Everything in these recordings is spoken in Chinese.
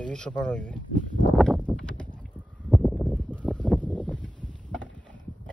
小鱼吃八爪鱼。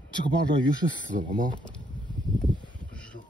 这个八爪鱼是死了吗？不知道。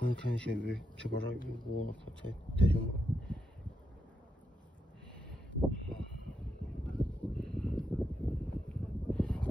刚才看见小鱼吃八爪鱼，我靠，太太凶了。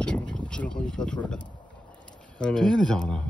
吃吃了好几条腿的，看到没？真的假的？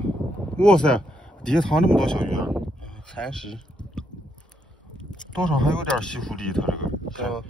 哇塞，底下藏这么多小鱼啊！蚕食。多少还有点吸附力，它这个，是吧？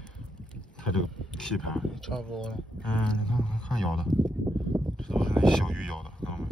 它这个皮盘。差不多了。嗯，你看看看咬的，这都是那小鱼咬的，看到没？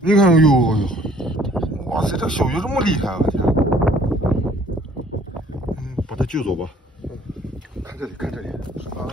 你看，哎呦哎呦，哇塞，这小鱼这么厉害，我天！嗯，把它救走吧。看这里，看这里，啊，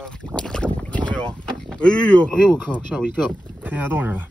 看到没有？哎呦，哎呦我靠，吓我一跳！天下洞着了，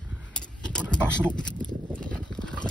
这是大石头。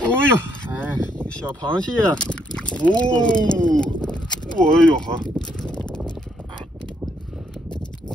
哎呀，哎，小螃蟹。哦，哎呦呵！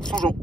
松手！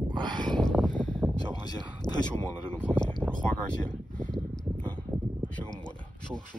小螃蟹太凶猛了，这种螃蟹是花杆蟹，嗯，是个母的，收收。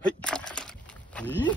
嘿，咦，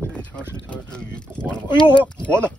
这一条是条这个鱼不活了吗？哎呦，活的！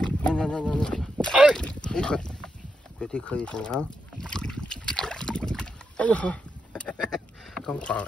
你看看看看，哎，哎呵，这这可以行啊！哎呀呵，刚夸完，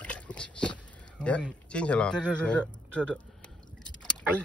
哎，进去了。这这这这这这，哎，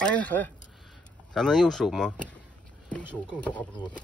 哎还，咱能用手吗？用手更抓不住它。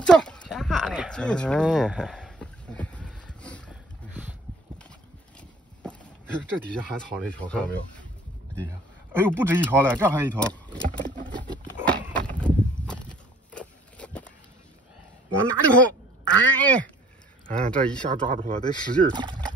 这下来，进去。哎，这底下还藏着一条，看到没有？底下，哎呦，不止一条了，这还一条。往哪里跑？哎，哎，这一下抓住它，得使劲儿，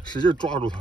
使劲抓住它。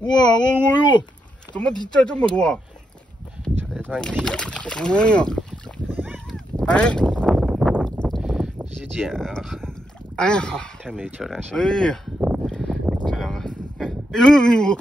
哇，我我哟，怎么这这么多？才算一片。哎呀，哎，这些茧啊，哎呀，太没有挑战性。哎呀，这两个，哎，哎呦呦呦，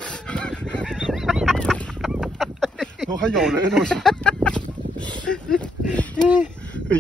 我还咬人呢，我操！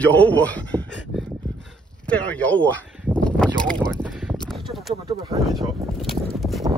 咬我，这样咬我，咬我！这边这边这边还有一条，扎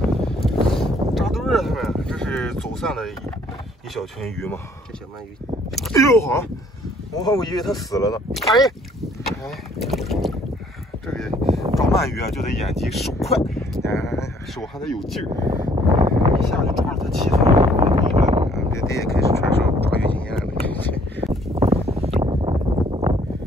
堆儿啊，他们这是走散的一一小群鱼嘛。这小鳗鱼，哎呦好，我我以为它死了呢。哎，哎，这里抓鳗鱼啊，就得眼疾手快，哎，手还得有劲儿，一下就抓住它七寸，跑不了。别的也开始传授抓鱼经验了。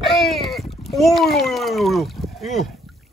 哎，哦呦呦呦呦呦，呦，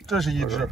这是一只，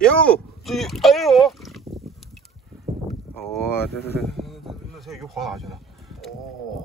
哟，这，哎呦，哦，这是这，那那条鱼跑哪去了？哦，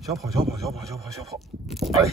小跑小跑小跑小跑小跑，哎，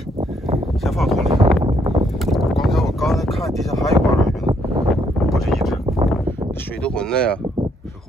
先放桶里。刚才我刚才看地下还有八爪鱼呢，不止一只，水都浑了呀，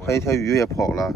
还一条鱼也跑了。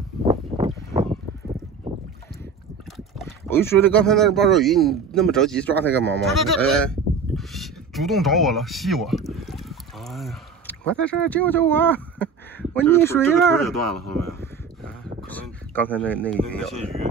我就说这刚才那个八爪鱼，你那么着急抓它干嘛嘛？哎，主动找我了，吸我。哎呀，我在这，救救我！我溺水了。这个腿也断了，看到没有？可能刚才那那个鱼那些鱼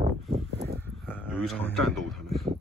有一场战斗，他们说。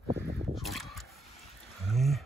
哎，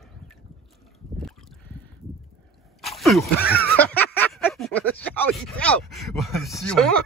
哎呦！我吓我一跳！我吸我！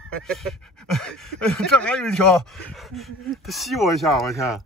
这还有一条，它吸我一下，我天，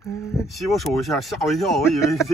吸我手一下，吓我一跳，我以为这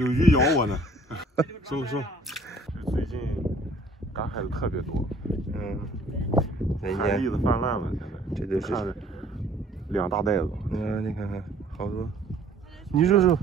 有鱼咬我呢。收收。最近赶海的特别多，嗯，人海家蛎子泛滥了，现在这都是看着两大袋子，你看，你看看，好多。你说说，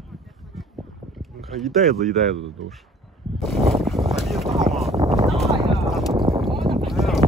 你看一袋子一袋子的都是。海蛎大吗？大呀，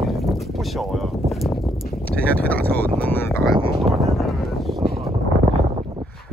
哎呀，不小呀。这家腿打操能不能打呀？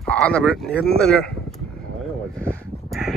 啊，那边，你看那边，哎呀我天！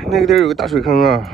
那个地儿有个大水坑啊。